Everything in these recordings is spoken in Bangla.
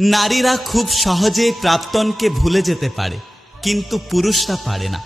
নারীরা খুব সহজেই প্রাক্তনকে ভুলে যেতে পারে, কিন্তু পুরুষরা পারে না।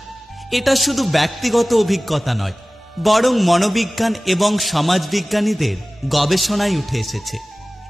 এটা শুধু ব্যক্তিগত অভিজ্ঞতা নয়, বরং মনোবিজ্ঞান এবং সমাজবিজ্ঞানীদের গবেষণায় উঠে এসেছে।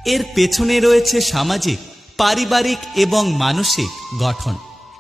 এর পেছনে রয়েছে সামাজিক, পারিবারিক এবং মানসিক গঠন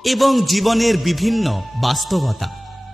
এবং জীবনের বিভিন্ন বাস্তবতা।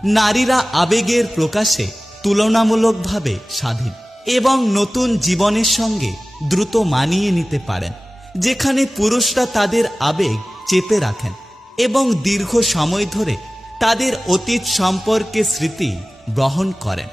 নারীরা আবেগের প্রকাশে তুলনামূলকভাবে স্বাধীন এবং নতুন জীবনের সঙ্গে দ্রুত মানিয়ে নিতে পারেন। যেখানে পুরুষরা তাদের আবেগ চেপে রাখেন এবং দীর্ঘ সময় ধরে তাদের অতীত সম্পর্কে স্মৃতি বহন করেন।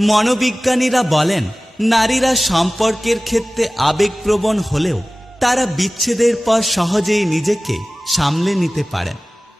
মনোবিজ্ঞানীরা বলেন, নারীরা সম্পর্কের ক্ষেত্রে আবেগপ্রবণ হলেও তারা বিচ্ছেদের পর সহজেই নিজেকে সামলে নিতে পারেন,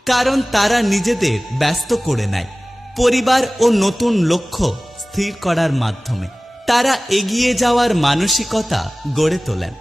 কারণ তারা নিজেদের ব্যস্ত করে নেয়। পরিবার ও নতুন লক্ষ্য স্থির করার মাধ্যমে তারা এগিয়ে যাওয়ার মানসিকতা গড়ে তোলেন।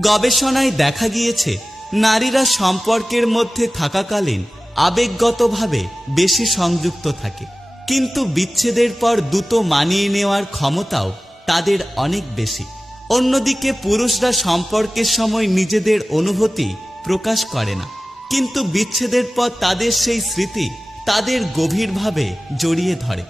গবেষণায় দেখা গিয়েছে, নারীরা সম্পর্কের মধ্যে থাকাকালীন আবেগগতভাবে বেশি সংযুক্ত থাকে। কিন্তু বিচ্ছেদের পর দ্রুত মানিয়ে নেওয়ার ক্ষমতাও তাদের অনেক বেশি। অন্যদিকে পুরুষরা সম্পর্কের সময় নিজেদের অনুভূতি প্রকাশ করে না। কিন্তু বিচ্ছেদের পর তাদের সেই স্মৃতি তাদের গভীরভাবে জড়িয়ে ধরে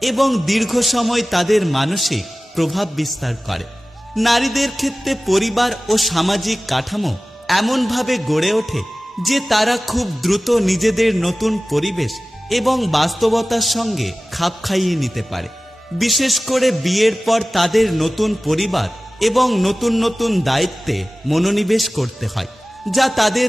এবং দীর্ঘ সময় তাদের মানসিক প্রভাব বিস্তার করে। নারীদের ক্ষেত্রে পরিবার ও সামাজিক কাঠামো এমনভাবে গড়ে ওঠে যে তারা খুব দ্রুত নিজেদের নতুন পরিবেশ এবং বাস্তবতার সঙ্গে খাপ খাইয়ে নিতে পারে। বিশেষ করে বিয়ের পর তাদের নতুন পরিবার এবং নতুন নতুন দায়িত্বে মনোনিবেশ করতে হয়, যা তাদের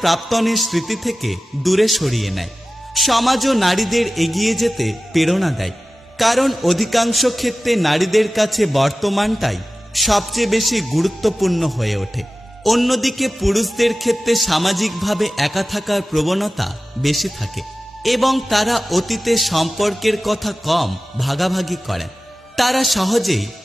প্রাক্তনের স্মৃতি থেকে দূরে সরিয়ে নেয়। সমাজও নারীদের এগিয়ে যেতে প্রেরণা দেয়, কারণ অধিকাংশ ক্ষেত্রে নারীদের কাছে বর্তমানটাই সবচেয়ে বেশি গুরুত্বপূর্ণ হয়ে ওঠে। অন্যদিকে পুরুষদের ক্ষেত্রে সামাজিকভাবে একা থাকার প্রবণতা বেশি থাকে এবং তারা অতীতের সম্পর্কের কথা কম ভাগাভাগি করেন। তারা সহজেই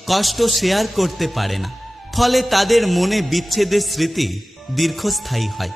কষ্ট শেয়ার করতে পারে না, ফলে তাদের মনে বিচ্ছেদের স্মৃতি দীর্ঘস্থায়ী হয়।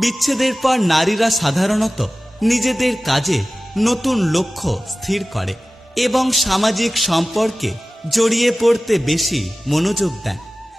বিচ্ছেদের পর নারীরা সাধারণত নিজেদের কাজে নতুন লক্ষ্য স্থির করে এবং সামাজিক সম্পর্কে জড়িয়ে পড়তে বেশি মনোযোগ দেন,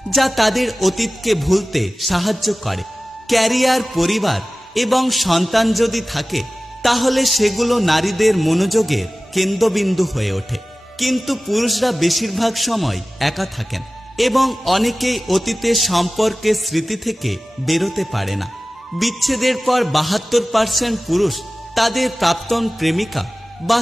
যা তাদের অতীতকে ভুলতে সাহায্য করে। ক্যারিয়ার, পরিবার এবং সন্তান যদি থাকে, তাহলে সেগুলো নারীদের মনোযোগের কেন্দ্রবিন্দু হয়ে ওঠে। কিন্তু পুরুষরা বেশিরভাগ সময় একা থাকেন এবং অনেকেই অতীতের সম্পর্কের স্মৃতি থেকে বেরোতে পারে না। বিচ্ছেদের পর বাহাত্তর পার্সেন্ট পুরুষ তাদের প্রাক্তন প্রেমিকা বা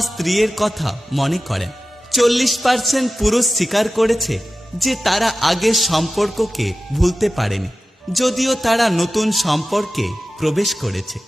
স্ত্রীর কথা মনে করেন। চল্লিশ পার্সেন্ট পুরুষ স্বীকার করেছে যে তারা আগের সম্পর্ককে ভুলতে পারেনি, যদিও তারা নতুন সম্পর্কে প্রবেশ করেছে।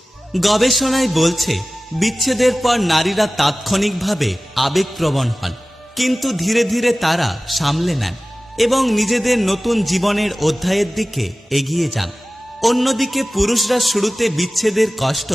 গবেষণায় বলছে, বিচ্ছেদের পর নারীরা তাৎক্ষণিকভাবে আবেগপ্রবণ হন, কিন্তু ধীরে ধীরে তারা সামলে নেন এবং নিজেদের নতুন জীবনের অধ্যায়ের দিকে এগিয়ে যান। অন্যদিকে পুরুষরা শুরুতে বিচ্ছেদের কষ্ট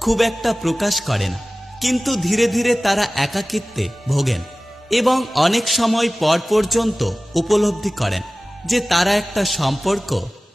খুব একটা প্রকাশ করে না কিন্তু ধীরে ধীরে তারা একাকিত্বে ভোগেন। এবং অনেক সময় পর পর্যন্ত উপলব্ধি করেন যে তারা একটা সম্পর্ক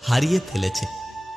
হারিয়ে ফেলেছে।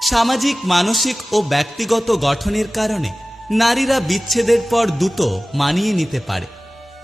সামাজিক, মানসিক ও ব্যক্তিগত গঠনের কারণে নারীরা বিচ্ছেদের পর দ্রুত মানিয়ে নিতে পারে,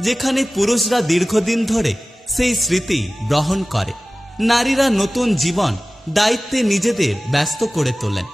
যেখানে পুরুষরা দীর্ঘদিন ধরে সেই স্মৃতি গ্রহণ করে। নারীরা নতুন জীবন, দায়িত্বে নিজেদের ব্যস্ত করে তোলেন।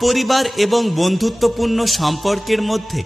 পরিবার এবং বন্ধুত্বপূর্ণ সম্পর্কের মধ্যে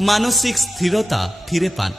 মানসিক স্থিরতা ফিরে পান।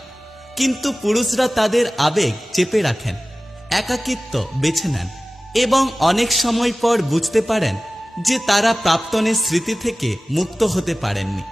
কিন্তু পুরুষরা তাদের আবেগ চেপে রাখেন, একাকিত্ব বেছে নেন এবং অনেক সময় পর বুঝতে পারেন যে তারা প্রাক্তনের স্মৃতি থেকে মুক্ত হতে পারেননি।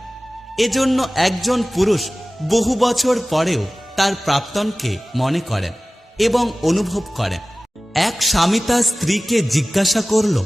এজন্য একজন পুরুষ বহু বছর পরেও তার প্রাক্তনকে মনে করেন এবং অনুভব করেন। এক স্বামী তার স্ত্রীকে জিজ্ঞাসা করল,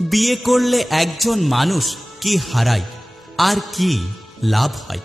বিয়ে করলে একজন মানুষ কি হারায়? আর কি লাভ হয়?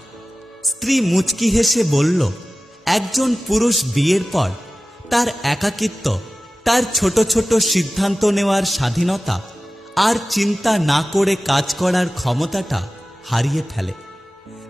স্ত্রী মুচকি হেসে বলল একজন পুরুষ বিয়ের পর তার একাকিত্ব, তার ছোট ছোট সিদ্ধান্ত নেওয়ার স্বাধীনতা আর চিন্তা না করে কাজ করার ক্ষমতাটা হারিয়ে ফেলে।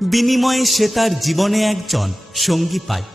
বিনিময়ে সে তার জীবনে একজন সঙ্গী পায়,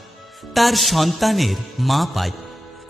তার সন্তানের মা পায়,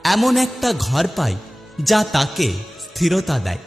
এমন একটা ঘর পায় যা তাকে স্থিরতা দেয়।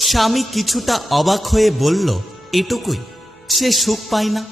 স্বামী কিছুটা অবাক হয়ে বলল, এটুকুই, সে সুখ পায় না।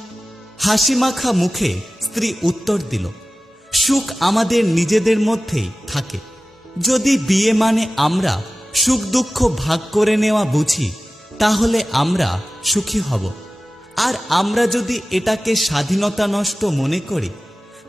হাসিমাখা মুখে স্ত্রী উত্তর দিল সুখ আমাদের নিজেদের মধ্যেই থাকে। যদি বিয়ে মানে আমরা সুখ দুঃখ ভাগ করে নেওয়া বুঝি, তাহলে আমরা সুখী হব। আর আমরা যদি এটাকে স্বাধীনতা নষ্ট মনে করি,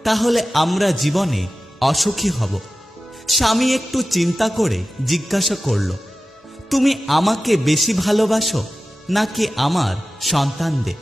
তাহলে আমরা জীবনে অসুখী হব। স্বামী একটু চিন্তা করে জিজ্ঞাসা করল, তুমি আমাকে বেশি ভালোবাসো নাকি আমার সন্তানদের?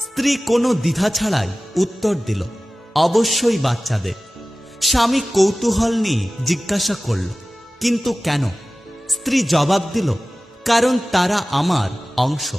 স্ত্রী কোনো দ্বিধা ছাড়াই উত্তর দিল অবশ্যই বাচ্চাদের। স্বামী কৌতূহল নিয়ে জিজ্ঞাসা করল, কিন্তু কেন? স্ত্রী জবাব দিল, কারণ তারা আমার অংশ।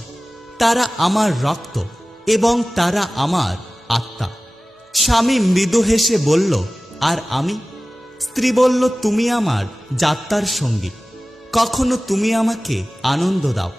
তারা আমার রক্ত এবং তারা আমার আত্মা। স্বামী মৃদু হেসে বলল, আর আমি? স্ত্রী বলল, তুমি আমার যাত্রার সঙ্গী। কখনো তুমি আমাকে আনন্দ দাও,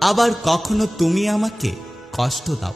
আবার কখনো তুমি আমাকে কষ্ট দাও।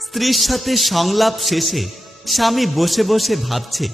স্ত্রীর সাথে সংলাপ শেষে স্বামী বসে বসে ভাবছে,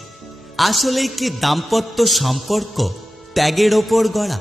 আসলেই কি দাম্পত্য সম্পর্ক ত্যাগের ওপর গড়া?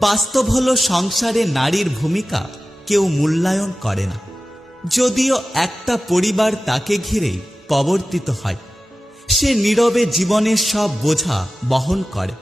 বাস্তব হল সংসারে নারীর ভূমিকা কেউ মূল্যায়ন করে না। যদিও একটা পরিবার তাকে ঘিরেই প্রবর্তিত হয়, সে নীরবে জীবনের সব বোঝা বহন করে,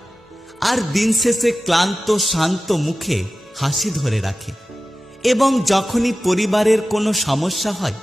আর দিন শেষে ক্লান্ত, শান্ত মুখে হাসি ধরে রাখে। এবং যখনই পরিবারের কোনো সমস্যা হয়,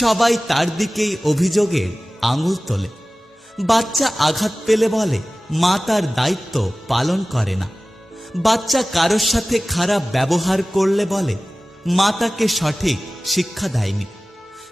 সবাই তার দিকেই অভিযোগের আঙুল তোলে। বাচ্চা আঘাত পেলে বলে, মা তার দায়িত্ব পালন করে না। বাচ্চা কারোর সাথে খারাপ ব্যবহার করলে বলে, মা তাকে সঠিক শিক্ষা দেয়নি।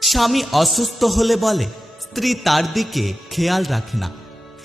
স্বামী অসুস্থ হলে বলে, স্ত্রী তার দিকে খেয়াল রাখে না।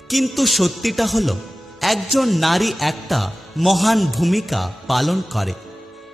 কিন্তু সত্যিটা হলো, একজন নারী একটা মহান ভূমিকা পালন করে।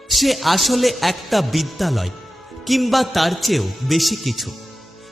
সে আসলে একটা বিদ্যালয় কিংবা তার চেয়েও বেশি কিছু।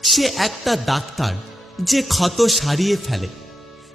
সে একটা ডাক্তার যে ক্ষত সারিয়ে ফেলে,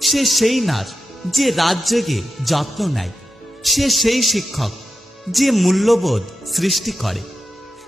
সে সেই নার্স যে রাত জেগে যত্ন নেয়, সে সেই শিক্ষক যে মূল্যবোধ সৃষ্টি করে,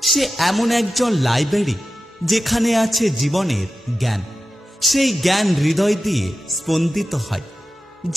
সে এমন একজন লাইব্রেরি যেখানে আছে জীবনের জ্ঞান, সেই জ্ঞান হৃদয় দিয়ে স্পন্দিত হয়,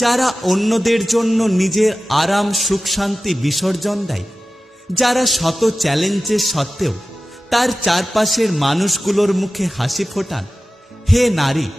যারা অন্যদের জন্য নিজের আরাম, সুখ, শান্তি বিসর্জন দেয়, যারা শত চ্যালেঞ্জের সত্ত্বেও তার চারপাশের মানুষগুলোর মুখে হাসি ফোটান হে নারী,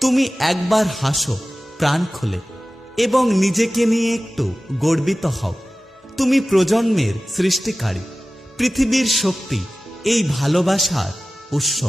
তুমি একবার হাসো, প্রাণ খুলে, এবং নিজেকে নিয়ে একটু গর্বিত হও। তুমি প্রজন্মের সৃষ্টিকারী, পৃথিবীর শক্তি, এই ভালোবাসার উৎস।